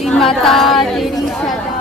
तेरी सदा।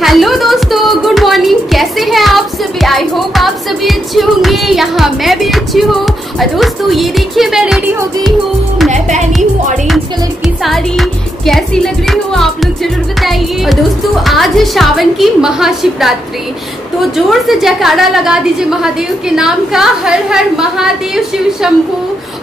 हेलो दोस्तों गुड मॉर्निंग कैसे हैं आप सभी? आई होप आप सभी अच्छे होंगे। यहाँ मैं भी अच्छी हूँ। और दोस्तों, ये देखिए, मैं रेडी हो गई हूँ। मैं पहनी हूँ ऑरेंज कलर की साड़ी। कैसी लग रही हूँ आप लोग ज़रूर बताइए। और दोस्तों, आज है श्रावण की महाशिवरात्रि। तो ज़ोर से जयकारा लगा दीजिए महादेव के नाम का। हर हर महादेव शिव शंभु।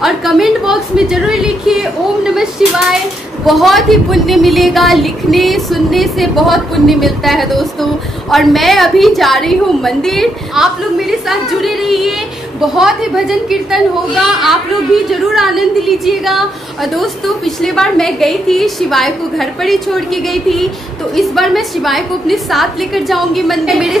और कमेंट बॉक्स में ज़रूर लिखिए, ओम नमः शिवाय। बहुत ही पुण्य मिलेगा लिखने सुनने से बहुत पुण्य मिलता है दोस्तों। और मैं अभी जा रही हूँ मंदिर। आप लोग मेरे साथ जुड़े रहिए। बहुत ही भजन कीर्तन होगा। आप लोग भी ज़रूर आनंद लीजिएगा। और दोस्तों, पिछले बार मैं गई थी शिवाय को घर पर ही छोड़ के गई थी। तो इस बार मैं शिवाय को अपने साथ लेकर जाऊँगी मंदिर। मेरे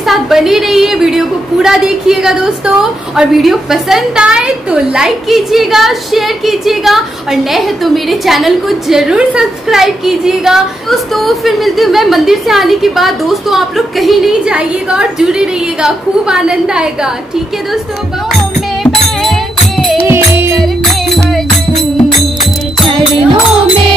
साथ बनी रहिए। वीडियो को पूरा देखिएगा दोस्तों। और वीडियो पसंद आए तो लाइक कीजिएगा शेयर कीजिएगा। और नए है तो मेरे चैनल को ज़रूर सब्सक्राइब कीजिएगा। दोस्तों, फिर मिलती हूँ मैं मंदिर से आने के बाद। दोस्तों, आप लोग कहीं नहीं जाइएगा और जुड़े रहिएगा। खूब आनंद आएगा। ठीक है दोस्तों?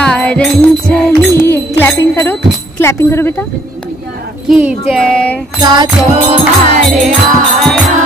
पूजारन चली। क्लैपिंग करो। क्लैपिंग करो बेटा। की जय का त्योहार आया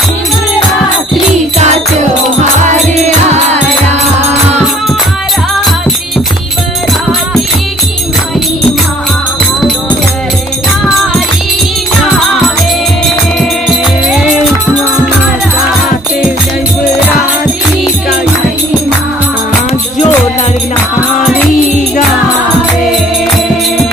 शिवरात्रि का त्योहार आया।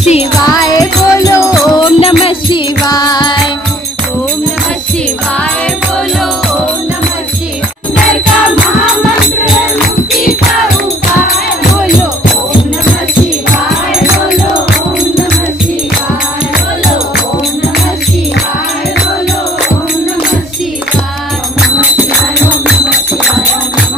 sim.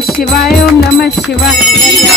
शिवाय ओम नमः शिवाय।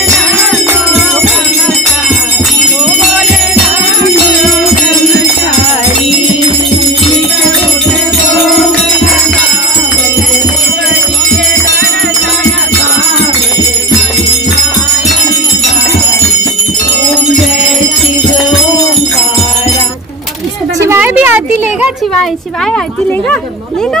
लेगा शिवाय शिवाय आरती लेगा? लेगा?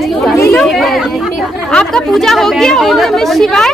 ले लो आपका पूजा हो गया ओम नमः शिवाय।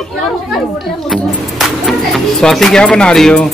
स्वाति क्या बना रही हो?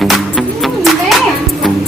मैं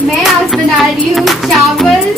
मैं आज बना रही हूँ चावल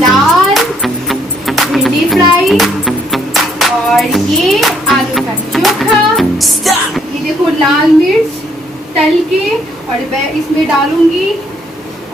दाल भिंडी फ्राई और ये आलू का चोखा। ये देखो लाल मिर्च तल के और मैं इसमें डालूँगी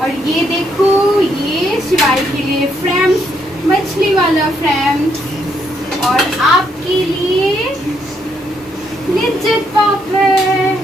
और ये देखो, ये शिवाय के लिए फ्रेम, मछली वाला फ्रेम। और आपके लिए निज्जत पापड़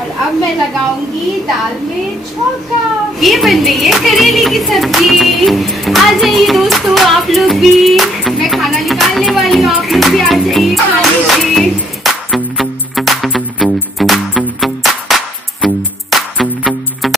और अब मैं लगाऊँगी दाल में छोका। ये बन रही है करेले की सब्ज़ी। आ जाइए दोस्तों, आप लोग भी। मैं खाना निकालने वाली हूँ, आप लोग भी आ जाइए।